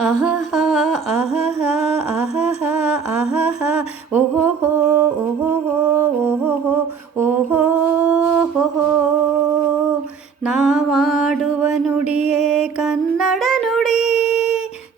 ಅಹಹ ಅಹಹ ಅಹಹ ಅಹಹ ಓಹೋ ಓಹೋ ಓಹೋ ಓಹೋ ಓಹೋ ನಾವಾಡುವ ನುಡಿಯೇ ಕನ್ನಡ ನುಡಿ,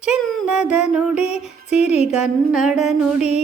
ಚಿನ್ನದ ನುಡಿ ಸಿರಿಗನ್ನಡ ನುಡಿ.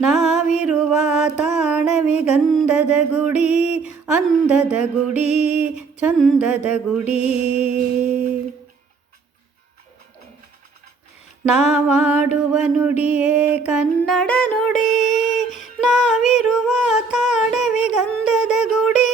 ನಾವಿರುವ ತಾಣವಿ ಗಂಧದ ಗುಡಿ, ಅಂದದ ಗುಡಿ, ಚಂದದ ಗುಡಿ. ನಾವಾಡುವ ನುಡಿಯೇ ಕನ್ನಡ ನುಡಿ, ನಾವಿರುವ ತಾಡವಿ ಗಂಧದ ಗುಡಿ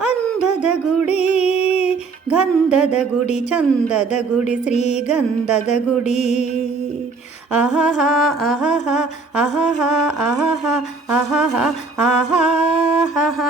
ಅಂಧದ ಗುಡಿ, ಗಂಧದ ಗುಡಿ, ಚಂದದ ಗುಡಿ ಶ್ರೀ ಗಂಧದ ಗುಡಿ. ಅಹಹ ಅಹಹ ಅಹಹ ಅಹಹ ಅಹಹ ಅಹಹ.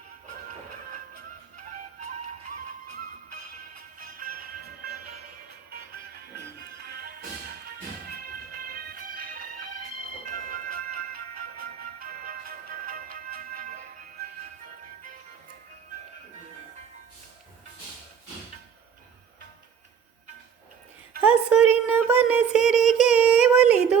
ಹಸುರಿನ ಬನಸಿರಿಗೆ ಒಲಿದು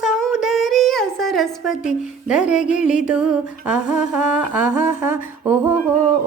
ಸೌಂದರ್ಯ ಸರಸ್ವತಿ ನರಗಿಳಿದು. ಅಹಹ ಅಹಹ ಓಹೋ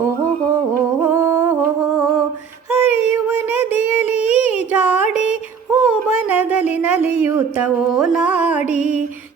ಓಹೋ ಓಹೋ ಹರಿಯುವ ನದಿಯಲ್ಲಿ ಜಾಡಿ ಹೂಬನದಲ್ಲಿ ನಲಿಯುತ್ತ ಓಲಾಡಿ.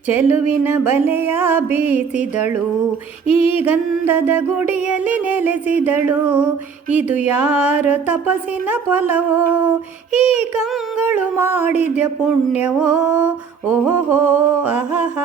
ಚೆಲುವಿನ ಬಲೆಯ ಬೀಸಿದಳು. ಈ ಗಂಧದ ಗುಡಿಯಲ್ಲಿ ನೆಲೆಸಿದಳು. ಇದು ಯಾರ ತಪಸ್ಸಿನ ಫಲವೋ? ಈ ಕಂಗಳು ಮಾಡಿದ ಪುಣ್ಯವೋ? ಓಹೋ ಅಹಹ.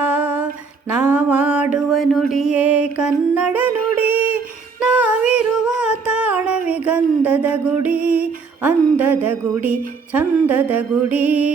ನಾವಾಡುವ ನುಡಿಯೇ ಕನ್ನಡ ನುಡಿ. ನಾವಿರುವ ತಾಣವೇ ಗಂಧದ ಗುಡಿ, ಅಂದದ ಗುಡಿ ಚಂದದ ಗುಡಿ.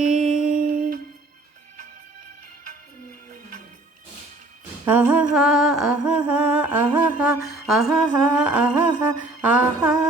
ಅಹಹ ಅಹಹ ಅಹಹ ಅಹಹ ಅಹಹ ಆಹಾಹ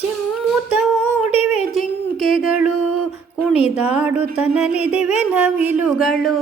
ಚಿಮ್ಮುತ್ತ ಓಡಿವೆ ಜಿಂಕೆಗಳು ಕುಣಿದಾಡುತ್ತ ನಲಿದಿವೆ ನವಿಲುಗಳು.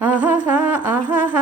ಅಹಹ ಅಹಹ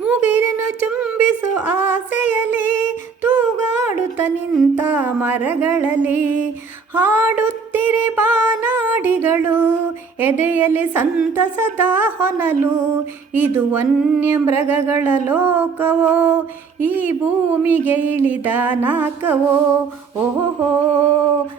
ಮುಗಿಲನ್ನು ಚುಂಬಿಸು ಆಸೆಯಲಿ, ತೂಗಾಡುತ್ತ ನಿಂತ ಮರಗಳಲ್ಲಿ. ಹಾಡುತ್ತಿರೆ ಬಾನಾಡಿಗಳು, ಎದೆಯಲ್ಲಿ ಸಂತಸದ ಹೊನಲು. ಇದು ವನ್ಯ ಮೃಗಗಳ ಲೋಕವೋ, ಈ ಭೂಮಿಗೆ ಇಳಿದ ನಾಕವೋ. ಓಹೋ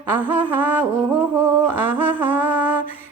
ಅಹಹ ಓಹೋ ಅಹಹ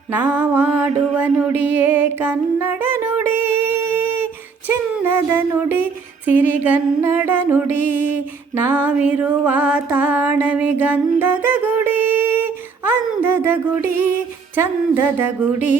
ನಾವಾಡುವ ನುಡಿಯೇ ಕನ್ನಡ ನುಡಿ ಚಿನ್ನದ ನುಡಿ ಸಿರಿಗನ್ನಡ ನುಡಿ, ನಾವಿರುವ ತಾಣವಿ ಗಂಧದ ಗುಡಿ, ಅಂದದ ಗುಡಿ, ಚಂದದ ಗುಡಿ.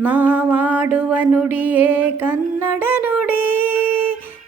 ನಾವಾಡುವ ನುಡಿಯೇ ಕನ್ನಡ ನುಡಿ,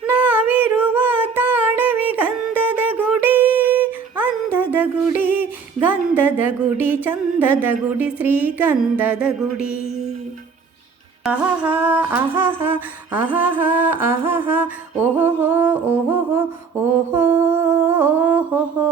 ನಾವಿರುವ ತಾಣವಿ ಗಂಧದ ಗುಡಿ, ಅಂದದ ಗುಡಿ, ಗಂಧದ ಗುಡಿ, ಚಂದದ ಗುಡಿ, ಶ್ರೀಗಂಧದ ಗುಡಿ. ಅಹಹ ಆಹಾಹಾ ಆಹಾಹಾ ಆಹಾಹಾ ಓಹೋಹೋ ಓಹೋ ಓಹೋ ಓಹೋ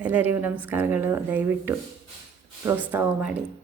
ಎಲ್ಲರಿಗೂ ನಮಸ್ಕಾರಗಳು. ದಯವಿಟ್ಟು ಪ್ರೋತ್ಸಾಹ ಮಾಡಿ.